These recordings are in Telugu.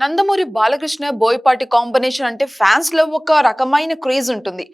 నందమూరి బాలకృష్ణ బోయపాటి కాంబినేషన్ అంటే ఫ్యాన్స్లో ఒక రకమైన క్రేజ్ ఉంటుంది.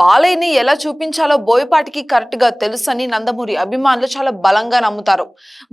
బాలయ్యని ఎలా చూపించాలో బోయపాటికి కరెక్ట్గా తెలుసని నందమూరి అభిమానులు చాలా బలంగా నమ్ముతారు.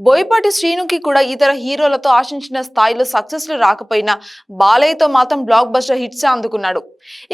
బోయపాటి శ్రీనుకి కూడా ఇతర హీరోలతో ఆశించిన స్థాయిలో సక్సెస్లు రాకపోయినా బాలయ్యతో మాత్రం బ్లాక్ బస్టర్ హిట్స్ అందుకున్నాడు.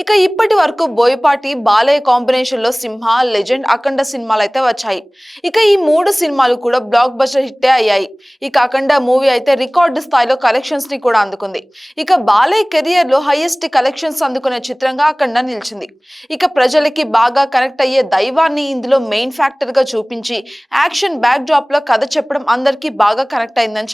ఇక ఇప్పటి వరకు బోయపాటి బాలయ్య కాంబినేషన్లో సింహ లెజెండ్ అఖండ సినిమాలు అయితే వచ్చాయి. ఇక ఈ మూడు సినిమాలు కూడా బ్లాక్ బస్టర్ హిట్టే అయ్యాయి. ఇక అఖండ మూవీ అయితే రికార్డు స్థాయిలో కలెక్షన్స్ని కూడా అందుకుంది. ఇక బాలయ్య కెరియర్లో హైయెస్ట్ కలెక్షన్స్ అందుకునే చిత్రంగా అఖండ నిలిచింది. ఇక ప్రజలకి బాగా కనెక్ట్ అయ్యే దైవాన్ని ఇందులో మెయిన్ ఫ్యాక్టర్గా చూపించి యాక్షన్ బ్యాక్ డ్రాప్లో కథ చెప్పడం అందరికీ బాగా కనెక్ట్ అయిందని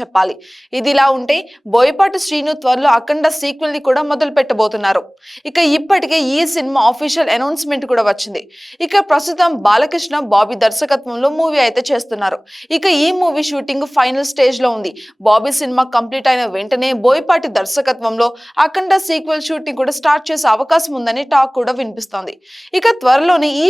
చెప్పాలి. ఇది ఇలా ఉంటే బోయపాటి శ్రీను త్వరలో అఖండ సీక్వెల్ని కూడా మొదలు పెట్టబోతున్నారు. ఇక ఇప్పటికే ఈ సినిమా అఫీషియల్ అనౌన్స్మెంట్ కూడా వచ్చింది. ఇక ప్రస్తుతం బాలకృష్ణ బాబీ దర్శకత్వంలో మూవీ అయితే చేస్తున్నారు. ఇక ఈ మూవీ షూటింగ్ ఫైనల్ స్టేజ్లో ఉంది. బాబీ సినిమా కంప్లీట్ అయిన వెంటనే బోయపాటి దర్శకత్వంలో అఖండ సీక్వెల్ షూటింగ్ కూడా స్టార్ట్ చేసే అవకాశం ఉందని టాక్ కూడా వినిపిస్తోంది. ఇక త్వరలోనే ఈ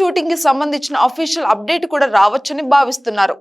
షూటింగ్కి సంబంధించిన అఫీషియల్ అప్డేట్ కూడా రావచ్చని భావిస్తున్నారు.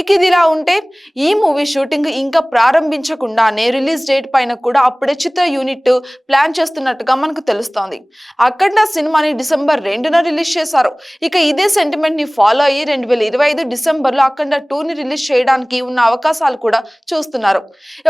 ఇక ఇది ఇలా ఉంటే ఈ మూవీ షూటింగ్ ఇంకా ప్రారంభించకుండానే రిలీజ్ డేట్ పైన కూడా అప్పుడే చిత్ర యూనిట్ ప్లాన్ చేస్తున్నట్టుగా మనకు తెలుస్తోంది. అఖండ సినిమాని డిసెంబర్ రెండున రిలీజ్ చేశారు. ఇక ఇదే సెంటిమెంట్ని ఫాలో అయ్యి రెండు వేల ఇరవై ఐదు డిసెంబర్లో అఖండ టూ ని రిలీజ్ చేయడానికి ఉన్న అవకాశాలు కూడా చూస్తున్నారు.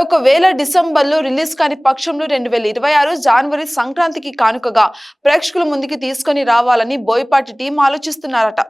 ఒకవేళ డిసెంబర్లో రిలీజ్ కాని పక్షంలో రెండు వేల ఇరవై ఆరు జనవరి సంక్రాంతికి కానుకగా ప్రేక్షకుల ముందుకి తీసుకొని రావాలని బోయపాటి టీం ఆలోచిస్తున్నారట.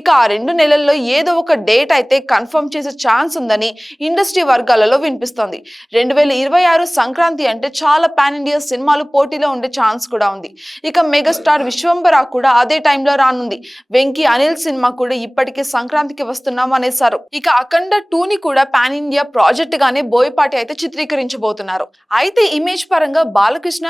ఇక ఆ రెండు నెలల్లో ఏదో ఒక డేట్ అయితే కన్ఫర్మ్ చేసే ఛాన్స్ ఉందని ఇండస్ట్రీ వర్గాలలో వినిపిస్తోంది. రెండు వేల ఇరవై ఆరు సంక్రాంతి అంటే చాలా పాన్ ఇండియా సినిమాలు పోటీలో ఉండే ఛాన్స్ కూడా ఉంది. ఇక మెగాస్టార్ విశ్వంబరా కూడా అదే టైంలో రానుంది. వెంకీ అనిల్ సినిమా కూడా ఇప్పటికే సంక్రాంతికి వస్తున్నాం అనేసారు ఇక అఖండ టూ ని కూడా పాన్ ఇండియా ప్రాజెక్ట్ గానే బోయపాటి అయితే చిత్రీకరించబోతున్నారు. అయితే ఇమేజ్ పరంగా బాలకృష్ణ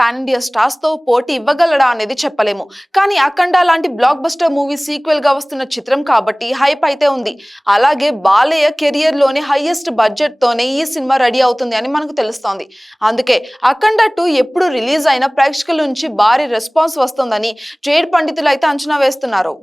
పాన్ ఇండియా స్టార్స్తో పోటీ ఇవ్వగలడా అనేది చెప్పలేము. కానీ అఖండ లాంటి బ్లాక్ బస్టర్ మూవీ సీక్వెల్గా వస్తున్న చిత్రం కాబట్టి హైప్ అయితే ఉంది. అలాగే బాలయ్య కెరియర్లోనే హైయెస్ట్ బడ్జెట్ తోనే ఈ సినిమా రెడీ అవుతుంది అని మనకు తెలుస్తోంది. అందుకే అఖండ టూ ఎప్పుడు రిలీజ్ అయినా ప్రేక్షకుల నుంచి భారీ రెస్పాన్స్ వస్తుందని ట్రేడ్ పండితులు అయితే అంచనా వేస్తున్నారు.